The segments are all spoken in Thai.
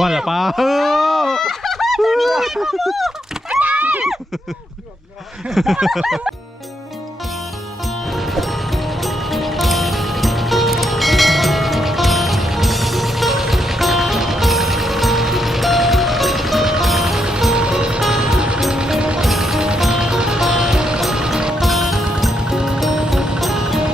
ว่าละปลาเออ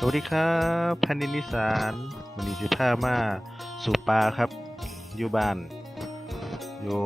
สวัสดีครับแผ่นดินอีสานวันนี้จะพามาสู่ปลาครับ อยู่บ้าน อยู่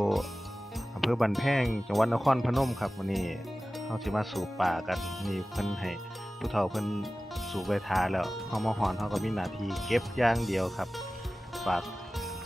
อำเภอบันแพงจังหวัดนครพนมครับวันนี้เขาจะมาสู่ป่ากันมีเพิ่นให้ผู้เฒ่าเพิ่นสู่ไปทาแล้วเขามาหอนเขาก็มีหน้าที่เก็บอย่างเดียวครับ ฝาก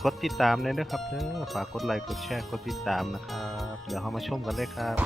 กดติดตามเลยนะครับเด้อฝากกดไลค์กดแชร์กดติดตามนะครับ เดี๋ยวเขามาชมกันเลยครับ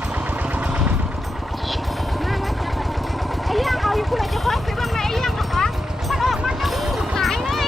อ้ย่างเอาอยู่คุณเลยจะคล้องไปบ้างไหมไอ้ย่างนะคะมันออกมาจะหูหายเลย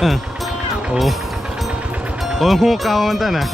เออโอ้โอ้หูเก่ามันตั้งน่ะ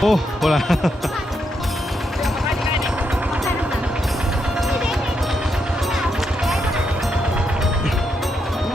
โอ้โหละ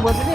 บนนี่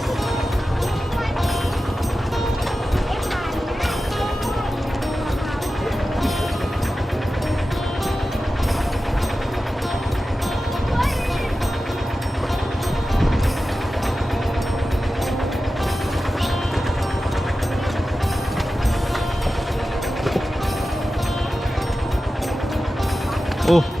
อ้โห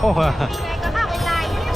โอ้โหละก็เข้าไปตายเนี่ย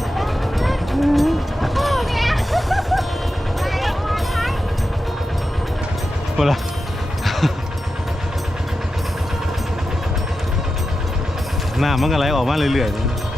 โอ้เนี่ยตายออกมาตายโอ้ละหน้ามันก็ไหลออกมาเรื่อยๆ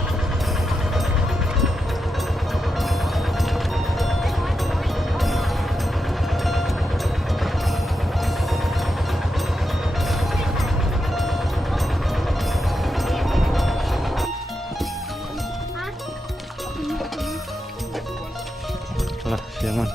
เอาละเสียงมัน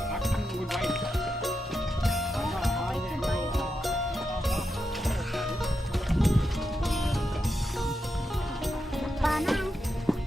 ปลานั่ง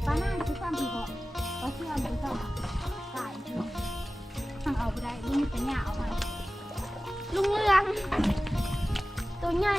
ปลานั่งคือความผีเหาะปลาเชื่อมคือความตายทางเอาไปได้ลุงเป็นหยาเอาไปลุงเรือง ตัวใหญ่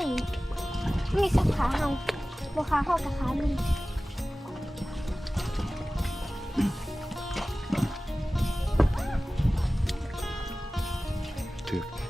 มีสักขาเฮาบขาเฮากับขาลุง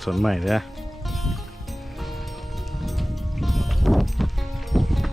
ถือสนใหม่เลยนะ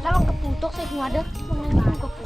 แล้วลงกระปูตกใส่หัวเด้อลงในหมากระปู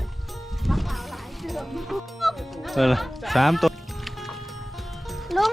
มะพร้าวหลายเชือกเออละสามตัวลุง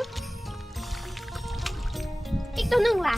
อีกตัวหนึ่งล่ะ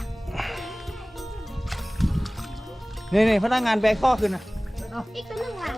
นี่นี่พนักงานแบกข้อขึ้นนะอีกตัวหนึ่งล่ะ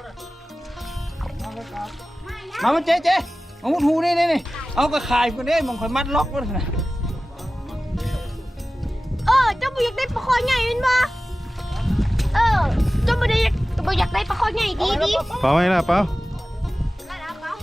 มามันเจ๊เจ๊เอามุดหูนี่นี่นี่เอากระข่ายกูนี่มองคอยมัดล็อกไว้นะ บุอยากได้ปลาคอใหญ่เป็นบ่เออเจ้าบุอยากเจ้าบุอยากได้ปลาคอใหญ่ดีดีเปล่าไหมล่ะเปล่าแล้วเอา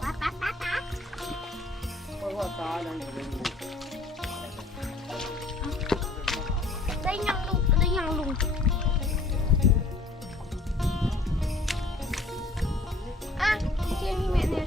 เอาปลาปลาปลาปลาได้ยังลุงได้ยังลุงอะเชียร์นี่แม่เนี่ย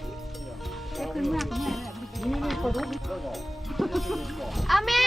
เอาแม่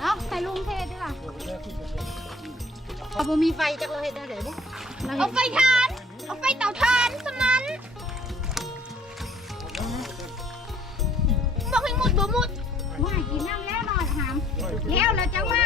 เอาใส่ลุงเทด้วยล่ะเอาบ่มีไฟจักเราเฮ็ดได้เด้บ่เอาไฟทาน เอาไฟเตาทานสนั้นบอกให้หมุดบ่หมุดว่ากินน้ำแล้วนอนหามแล้วแล้วจังว่า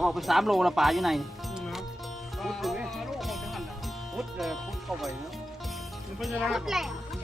ออกไปสามโลละป่าอยู่ไหนหมุดแหละก็ลึ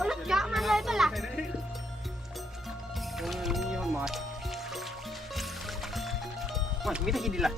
กเจาะมันเลยเปะล่ะมันมีแต่กินดิล่ะ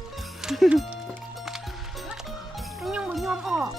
มันยังบ่ยยอมออก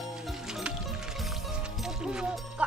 ปูก็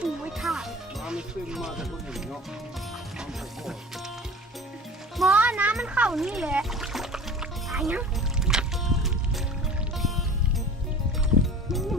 ปูไว้ถ่ายน้ำมันซึมมาแต่คนอื่นเนาะหมอน้ำมันเข้านี่แหละตายยัง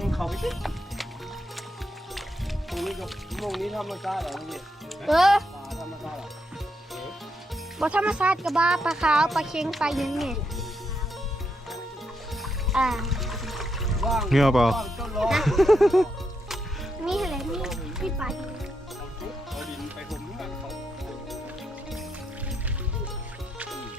มันเข้าไปสิตรง นี้ก็มงนี้ธรรมชาติเหรอพี่เออปลาธรรมชาติเหรอบ่ธรรมชาติกับบ้าปลาขาวปลาเค็งปลาหยังเนี่ยอ่า ว่างเงี้ยเปล่า ว่างต้นล้อมีอะไรมีมีปลาอยู่เอาดินไปผมบ้างเขา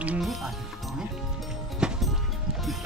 อืมอะเอาเนี่ย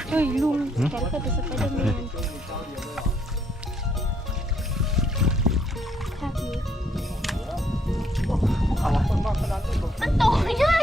เฮ้ยลุงแกเคยเป็นสไปเดอร์แมน มันโตใหญ่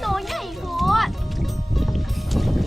โตใหญ่โคตร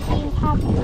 เป็นภาพนี้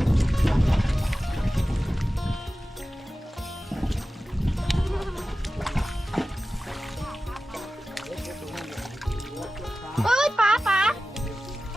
เอ้ยปลาปลา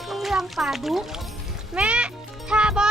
ลุงเรื่องปลาดุกแม่ทาบอ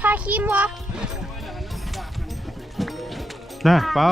ทาครีมบอน่ะเปล่า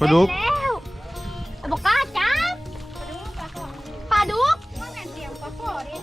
ปลาดุกเห็นแล้ว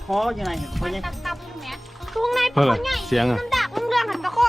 คดิคอยังไงเห็นคอยังตับตับอยู่แม่ทุงในปเพื่อลาอะไรใหญ่เสียงอะน้ำดักเรื่องหันปลาโค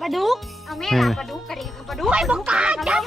ปลาดุกเอาแม่อืมปลาดุกกระดิ่งปลาดุกไอ้บอกกล้าจับ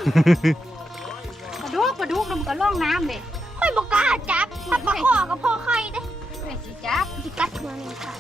ปลาดุกปลาดุกแล้วมันก็ล่องน้ำเลยไอ้บอกกล้าจับถ้าปลาโคกับพ่อไข่เด้ไม่สิจับจิกัดมือนี่ค่ะ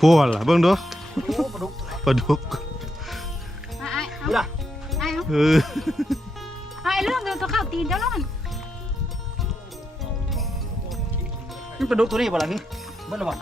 พูดล่ะเบิ่งดูโอ้ปลาดุกปลาดุกมาไอ้เอานี่ล่ะไอ้เอาเออไอ้เรื่องเดินตัวเข้าตีนเจ้าแล้วมันนี่ปลาดุกตัวนี้บ่ล่ะพี่ เบิ่งหรือเปล่า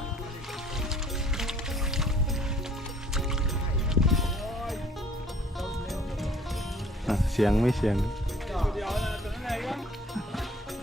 อะเสียงไม่เสียง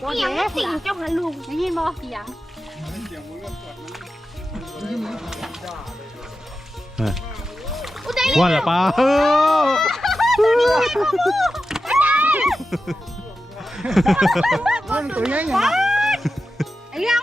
นี่ยังไม่สิงเจ้าหน้าลุงได้ยินบ่เสียงอุได้ว่าละปลาเออมันตัวใหญ่ยังไอ้เรื่อง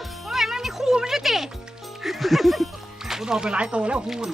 มันออกไปหลายตัวแล้วคูณ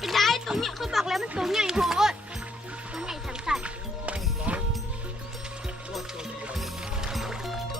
อุได้ตัวเนี้ยเขาบอกแล้วมันตัวใหญ่โคตรตัวใหญ่ทั้งสัตว์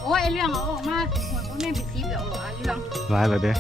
โอ้ยไอ้เรื่องเอาออกมาหัวพ่อแม่เป็นซีบเดี๋ยวเอาไอ้เรื่องร้ายแล้วเด้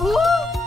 อู้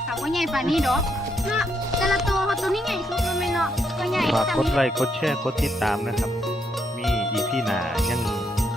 ถามว่าใหญ่ป่านนี้ดอกเนาะแต่ละตัวเขาตัวนี้ใหญ่สุดเลยไหมเนาะตัวใหญ่ฝากแต่กดไลค์กดแชร์กดติดตามนะครับ มีอีพีหน้ายัง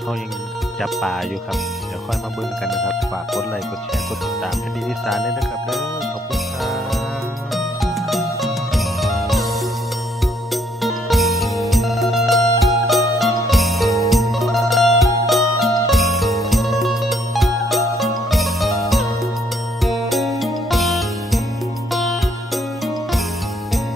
เขายังจับปลาอยู่ครับเดี๋ยว ค่อยมาเบิ้งกันนะครับ ฝากกดไลค์กดแชร์กดติดตามคดีที่สานเลยนะครับเด้อ